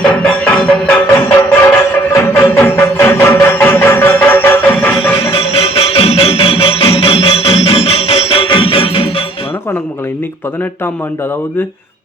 வணக்கம் வணக்கம் மக்களை. இன்றைக்கி பதினெட்டாம் ஆண்டு அதாவது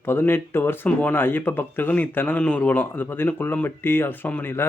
பதினெட்டு வருஷம் போன ஐயப்ப பக்தர்கள் நீ தென்னகன் ஊர்வலம். அது பார்த்திங்கன்னா குள்ளம்பட்டி அரசாமணியில்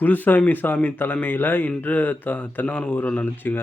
குருசாமி சாமி தலைமையில் இன்று த தென்னகன் ஊர்வலம் நினச்சிங்க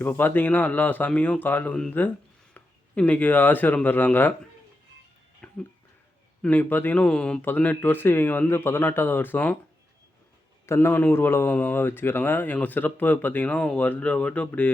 இப்போ பார்த்தீங்கன்னா எல்லா சாமியும் காலில் வந்து இன்றைக்கி ஆசீர்வாதம் பெறுறாங்க. இன்றைக்கி பார்த்தீங்கன்னா பதினெட்டு வருஷம் இவங்க வந்து பதினெட்டாவது வருஷம் தென்னவன் ஊர்வலமாக வச்சுக்கிறாங்க. எங்கள் சிறப்பு பார்த்திங்கன்னா வருட வருடம் இப்படி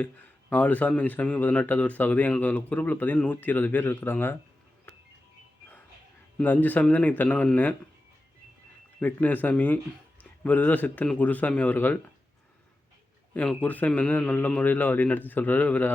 நாலு சாமி அஞ்சு சாமி பதினெட்டாவது வருஷம் ஆகுது. எங்கள் குரூப்பில் பார்த்திங்கன்னா நூற்றி இருபது பேர் இருக்கிறாங்க. இந்த அஞ்சு சாமி தான் இன்றைக்கி தென்னகன்று விக்னேசாமி இவர் தான் சித்தன் குருசாமி அவர்கள். எங்கள் குருசாமி வந்து நல்ல முறையில் வழி நடத்தி சொல்கிறார் இவர்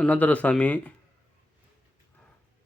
அன்னதரசாமி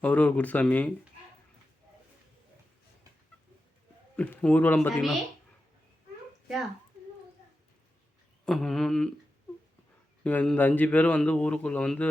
ஒரு குருசாமி. ஊர்வலம் பார்த்திங்கன்னா. இந்த அஞ்சு பேரும் வந்து ஊருக்குள்ளே வந்து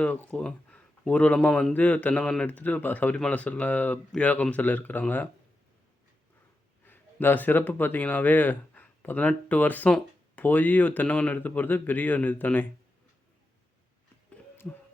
ஊர்வலமாக வந்து தென்னங்கன்று எடுத்துகிட்டு சபரிமலை செல்ல வியாழக்கம் செல்ல இருக்கிறாங்க. இந்த சிறப்பு பார்த்தீங்கன்னாவே பதினெட்டு வருஷம் போய் தென்னங்கன்று எடுத்து போகிறது பெரிய இது தானே.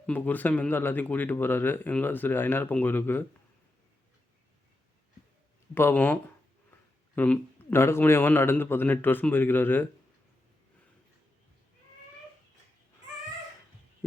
நம்ம குருசாமி வந்து எல்லாத்தையும் கூட்டிகிட்டு போகிறாரு எங்கே சரி ஐநாரப்பன் கோயிலுக்கு. பாவம் நடக்க முடியாமல் நடந்து பதினெட்டு வருஷம் போயிருக்கிறாரு.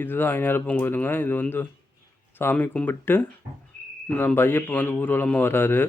இதுதான் ஐநாரப்பன் கோயிலுங்க. இது வந்து சாமி கும்பிட்டு நம்ம ஐயப்பன் வந்து ஊர்வலமாக வராரு.